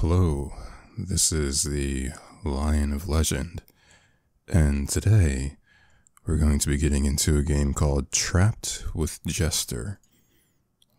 Hello, this is the Lion of Legend, and today we're going to be getting into a game called Trapped with Jester,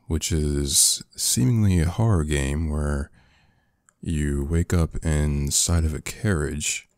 which is seemingly a horror game where you wake up inside of a carriage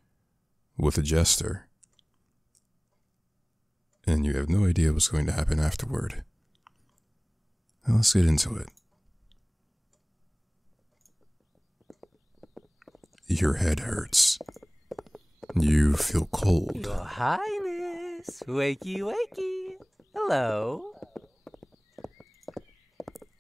with a jester, and you have no idea what's going to happen afterward. Now let's get into it. Your head hurts. You feel cold. Your Highness, wakey wakey. Hello.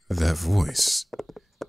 That voice,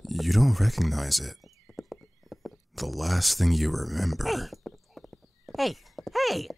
you don't recognize it. The last thing you remember. Hey, hey, hey.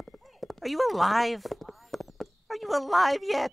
are you alive? Are you alive yet?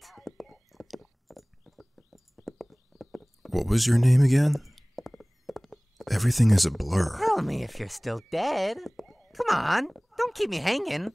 What was your name again? Everything is a blur. Tell me if you're still dead. Come on, don't keep me hanging.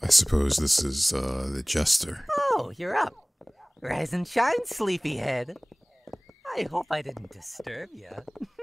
I suppose this is, uh, the jester. Oh, you're up. Rise and shine, sleepyhead. I hope I didn't disturb you.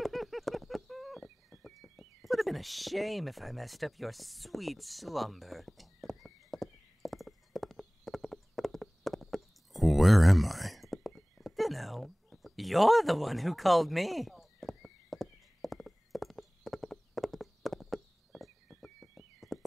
Would have been a shame if I messed up your sweet slumber. Where am I? Dunno. You're the one who called me.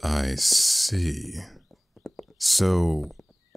I see. So,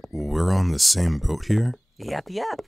we're on the same boat here? Yep, yep.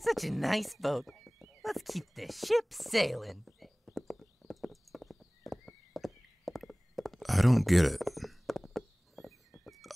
Such a nice boat. Let's keep the ship sailing. I don't get it.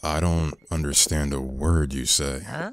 I don't understand a word you say. Huh?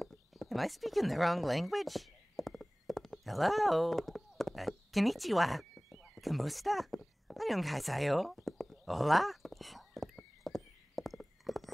Am I speaking the wrong language? Hello? Uh, konnichiwa. Kamusta? Annyeonghaseyo. Hola?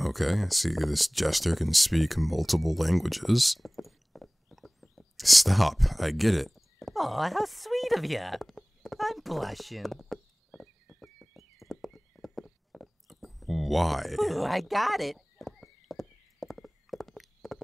Okay, I see this jester can speak multiple languages. Stop, I get it. Oh, how sweet of you. I'm blushing. Why? Ooh, I got it.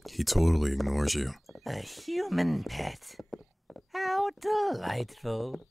He totally ignores you. A human pet. How delightful.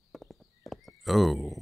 Oh,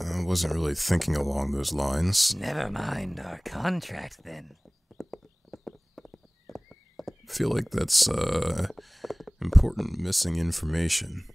I wasn't really thinking along those lines. Never mind our contract then. I feel like that's, uh, important missing information.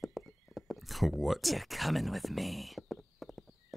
What? You're coming with me.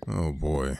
Oh boy.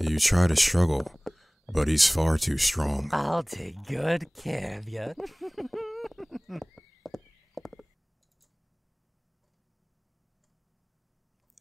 You try to struggle, but he's far too strong. I'll take good care of you.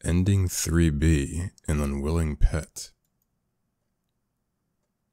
Ending 3B, an unwilling pet.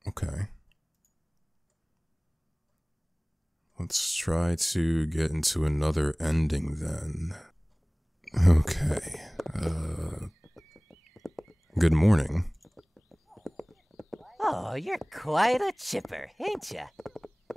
Okay. Let's try to get into another ending then. Okay. Uh, good morning. Oh, you're quite a chipper, ain't ya?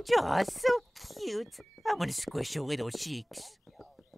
You're so cute. I'm gonna squish your little cheeks.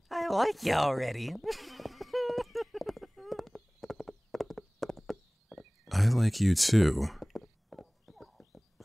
I like you already. I like you too.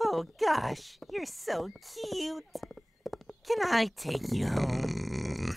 oh gosh, you're so cute. Can I take you home? Mm.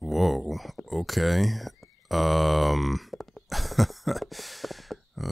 Whoa, okay. Um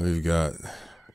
we've got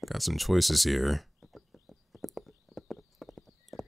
got some choices here.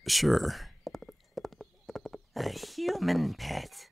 Sure. A human pet.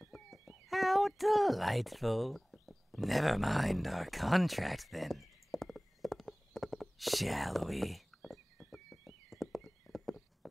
How delightful. Never mind our contract then. Shall we?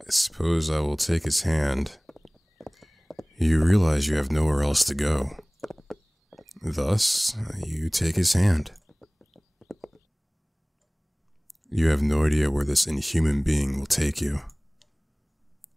I suppose I will take his hand. You realize you have nowhere else to go. Thus, you take his hand. You have no idea where this inhuman being will take you.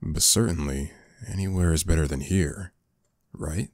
But certainly, anywhere is better than here, right?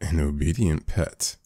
An obedient pet.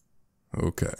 Okay.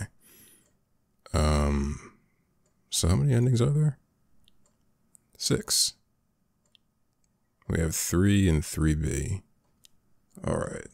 Um, so how many endings are there? Six. We have three and three B. All right.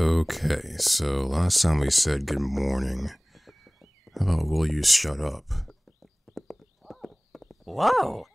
Okay, so last time we said good morning. How about will you shut up? Whoa!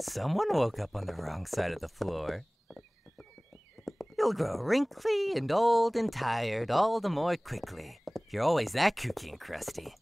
Someone woke up on the wrong side of the floor. You'll grow wrinkly and old and tired all the more quickly. You're always that kooky and crusty.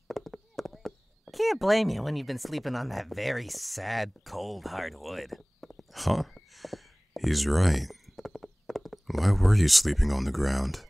Can't blame you when you've been sleeping on that very sad, cold hard wood. Huh? He's right. Why were you sleeping on the ground?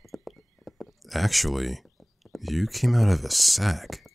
Actually, you came out of a sack.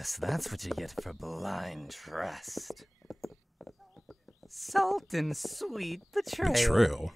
Guess that's what you get for blind trust. Salt and sweet betrayal. Betrayal?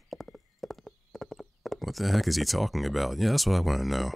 What the heck is he talking about? Yeah, that's what I want to know.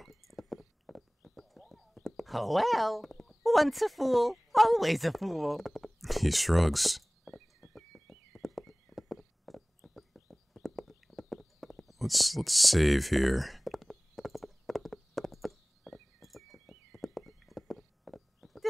Oh well, once a fool, always a fool. He shrugs. Let's let's save here.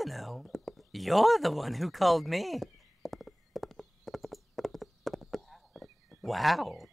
Dunno. You're the one who called me. Wow.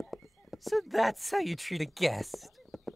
So that's how you treat a guest.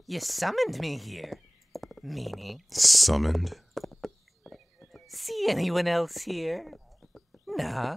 You summoned me here. Meanie. Summoned? See anyone else here? Nah.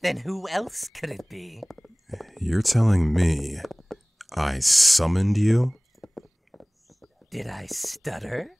Then who else could it be? You're telling me I summoned you? Did I stutter?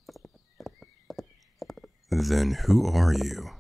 Then who are you?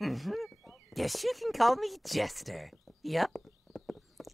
Mm-hmm. Guess you can call me Jester. Yep.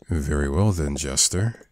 Very well then, Jester.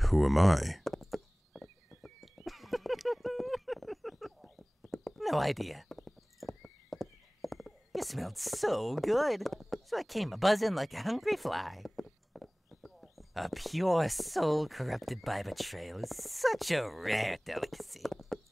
Who am I? No idea. You smelled so good, so I came a buzzing like a hungry fly. A pure soul corrupted by betrayal is such a rare delicacy.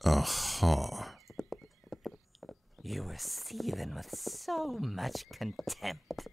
Uh huh. You were seething with much contempt.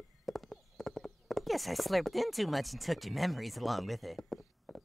Guess I slurped in too much and took your memories along with it.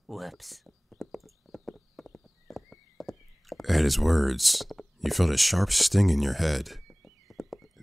Whoops. At his words, you felt a sharp sting in your head.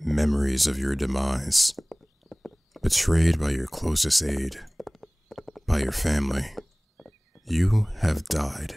Memories of your demise. Betrayed by your closest aide. By your family. You have died.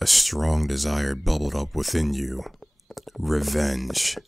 A strong desire bubbled up within you. Revenge.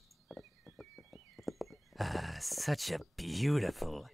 Such a beautiful,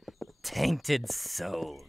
tainted soul.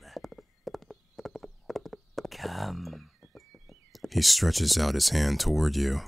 Come. He stretches out his hand toward you.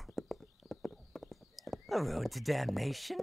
A road to damnation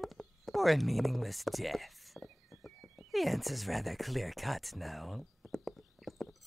or a meaningless death? The answer's rather clear cut now.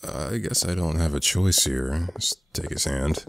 I guess I don't have a choice here. Just take his hand.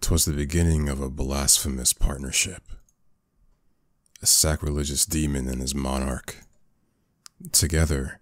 'Twas the beginning of a blasphemous partnership. A sacrilegious demon and his monarch. Together,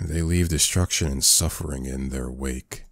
they leave destruction and suffering in their wake.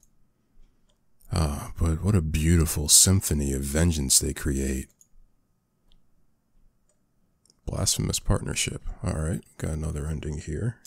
Ah, but what a beautiful symphony of vengeance they create. Blasphemous partnership. Alright, got another ending here.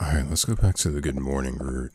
Alright, let's go back to the good morning route.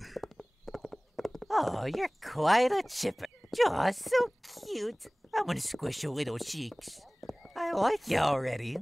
Oh, you're quite a chipper. You're so cute. I want to squish your little cheeks. I like you already.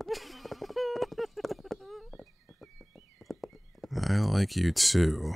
I like you too.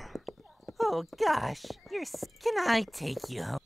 oh gosh, you're. Can I take you home?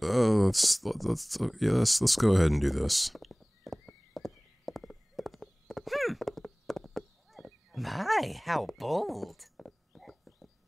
Oh, let's let, let's yeah, let's let's go ahead and do this. Hmm. My, how bold.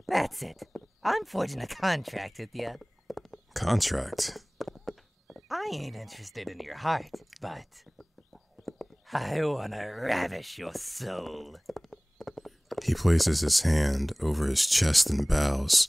That's it. I'm forging a contract with you. Contract. I ain't interested in your heart, but I want to ravish your soul. He places his hand over his chest and bows.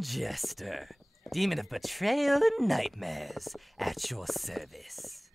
Jester, demon of betrayal and nightmares, at your service.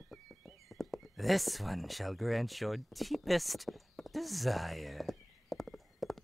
This one shall grant your deepest desire.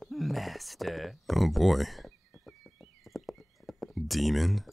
Master. Oh boy. Demon.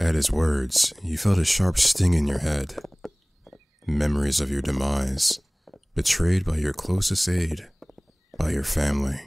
At his words, you felt a sharp sting in your head. Memories of your demise, betrayed by your closest aide, by your family.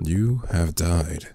You have died.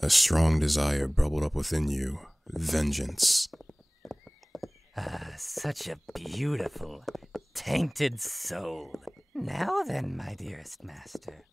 A strong desire bubbled up within you vengeance. Ah, such a beautiful, tainted soul. Now then, my dearest master.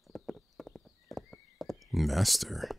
Master.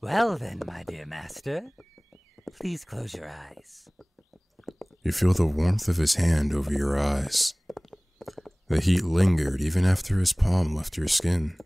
Well then, my dear master. Please close your eyes. You feel the warmth of his hand over your eyes. The heat lingered even after his palm left your skin.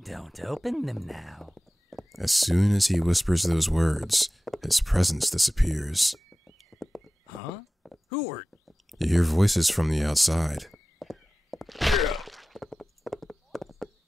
Don't open them now. As soon as he whispers those words, his presence disappears. Huh? Who are. You hear voices from the outside.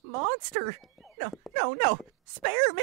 Monster! No, no, no! Spare me!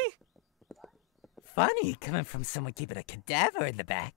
Funny coming from someone keeping a cadaver in the back.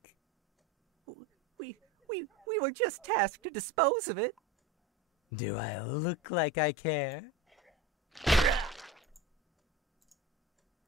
We, we, we were just tasked to dispose of it. Do I look like I care?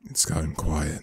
It's gotten quiet.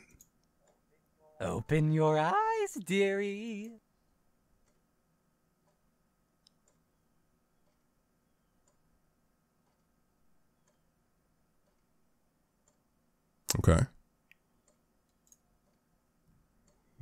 Open your eyes, dearie. Okay.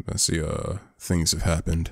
I see, uh, things have happened.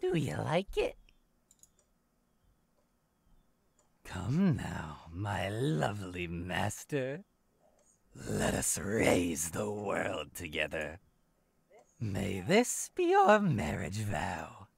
Do you like it? Come now, my lovely master. Let us raise the world together. May this be your marriage vow.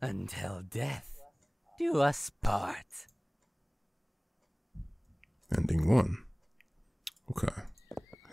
Until death do us part. Ending one. Okay.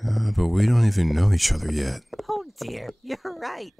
Uh, but we don't even know each other yet. Oh dear, you're right.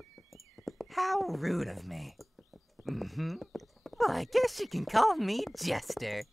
How rude of me. Mm-hmm. Well, I guess you can call me Jester.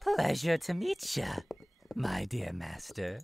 Pleasure to meet ya, my dear master.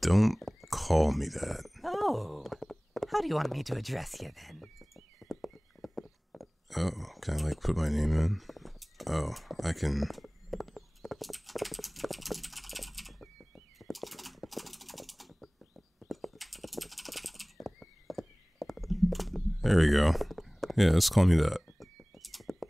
Don't call me that. Oh, how do you want me to address you then? Oh, can I like put my name in? Oh, I can. There we go. Yeah, let's call me that.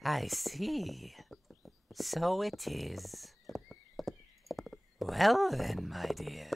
I see. So it is. Well then, my dear,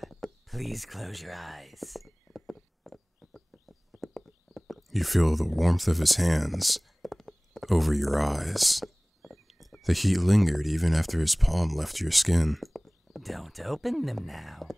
please close your eyes. You feel the warmth of his hands over your eyes. The heat lingered even after his palm left your skin. Don't open them now.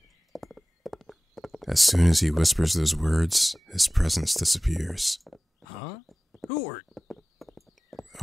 As soon as he whispers those words, his presence disappears. Huh? Who are.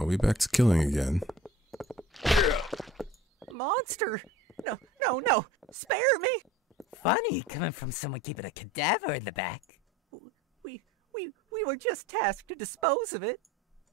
Are we back to killing again? Monster! No, no, no! Spare me! Funny coming from someone keeping a cadaver in the back. We, we, we were just tasked to dispose of it.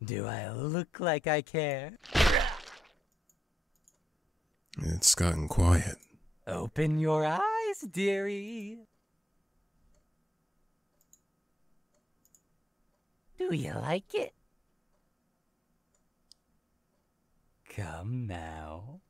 Do I look like I care? It's gotten quiet. Open your eyes, dearie. Do you like it? Come now.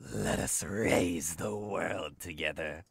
Let us raise the world together.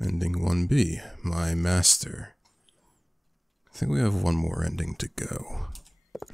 Ending 1B, my master. I think we have one more ending to go.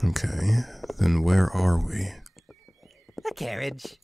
Okay, then where are we? A carriage.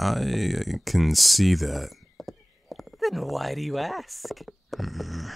I can see that. Then why do you ask? Hmm.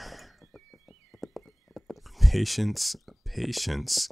Patience, patience.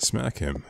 Smack him.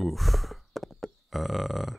Oof. Uh,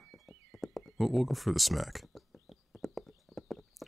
we'll, we'll go for the smack.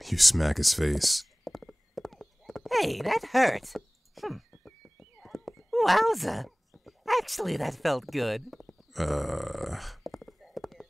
You smack his face. Hey, that hurt. Hmm. Wowza. Actually, that felt good. Uh,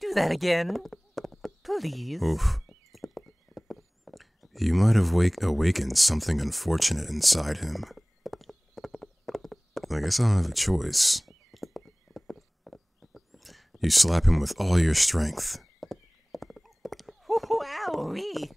Do that again. Please. oof. You might have wake awakened something unfortunate inside him. I guess I don't have a choice. You slap him with all your strength. Wowee.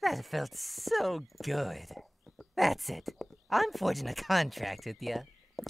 That felt so good. That's it. I'm forging a contract with you.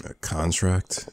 A contract?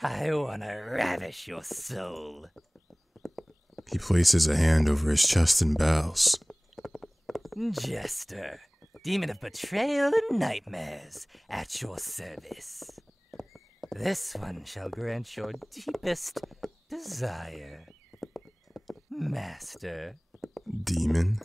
I wanna ravish your soul. He places a hand over his chest and bows. Jester, demon of betrayal and nightmares, at your service. This one shall grant your deepest desire. Master. Demon?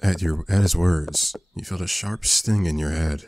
At your at his words, you felt a sharp sting in your head.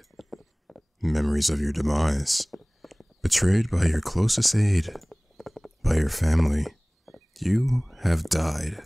Memories of your demise, betrayed by your closest aide, by your family. You have died.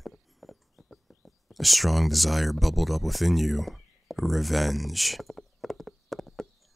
A strong desire bubbled up within you. Revenge.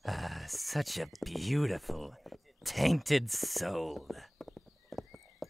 Ah, such a beautiful, tainted soul.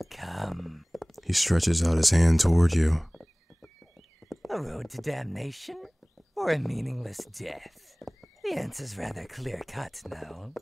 Come. He stretches out his hand toward you. A road to damnation or a meaningless death? The answer's rather clear cut now.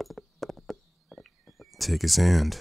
Take his hand.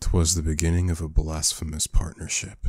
'Twas the beginning of a blasphemous partnership.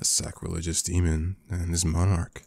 A sacrilegious demon and his monarch.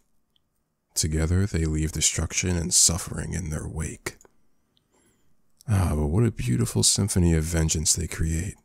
Together they leave destruction and suffering in their wake. Ah, but what a beautiful symphony of vengeance they create.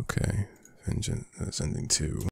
Okay, vengeance that's ending two.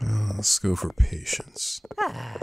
Well, let's go for patience. Ah,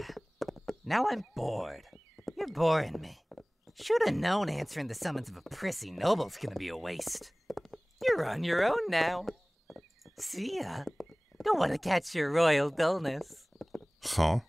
now I'm bored. You're boring me. Should have known answering the summons of a prissy noble's gonna be a waste. You're on your own now. See ya. Don't want to catch your royal dullness. Huh?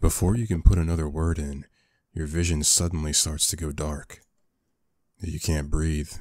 Before you can put another word in, your vision suddenly starts to go dark. You can't breathe.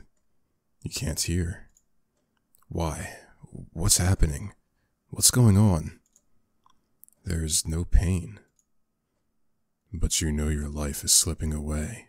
You can't hear. Why? What's happening? What's going on? There's no pain. But you know your life is slipping away.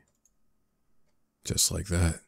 Just like that,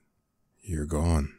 you're gone.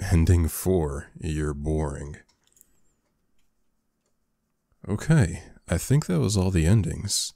Ending four, you're boring. Okay, I think that was all the endings.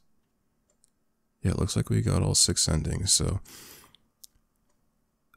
Yeah, it looks like we got all six endings. So,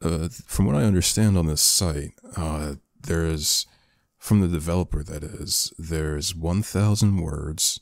uh, from what I understand on this site, uh, there's, from the developer that is, there's 1,000 words.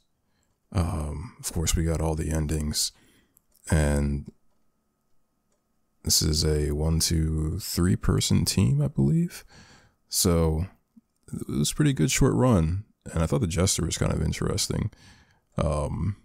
Um, of course, we got all the endings. And this is a one, two, three person team, I believe. So, it was pretty good short run and I thought the Jester was kind of interesting. Um,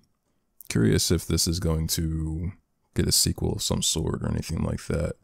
curious if this is going to get a sequel of some sort or anything like that.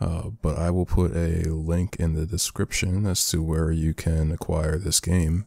Uh, but I will put a link in the description as to where you can acquire this game.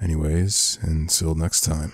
Anyways, until next time.